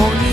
all